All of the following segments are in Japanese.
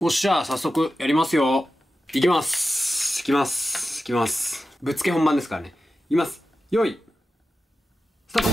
おっしゃ、早速やりますよ。いきます。いきます。いきます。ぶっつけ本番ですからね。いきます。よい。スタート。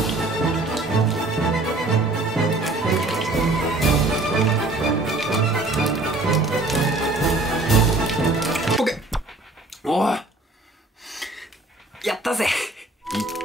オッケー。おい。やったぜ。いっ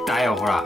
たよ、ほら。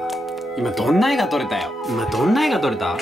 今どんな絵が撮れたよ。今どんな絵が撮れた？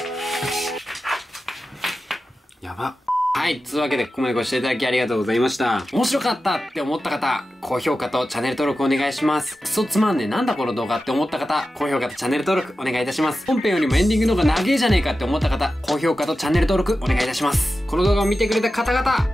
やば。はい。つうわけで、ここまでご視聴いただきありがとうございました。面白かったって思った方、高評価とチャンネル登録お願いします。クソつまんねえ、なんだこの動画って思った方、高評価とチャンネル登録お願いいたします。本編よりもエンディングの方が長えじゃねえかって思った方、高評価とチャンネル登録お願いいたします。この動画を見てくれた方々、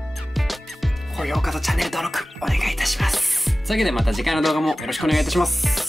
高評価とチャンネル登録お願いいたします。というわけでまた次回の動画もよろしくお願いいたします。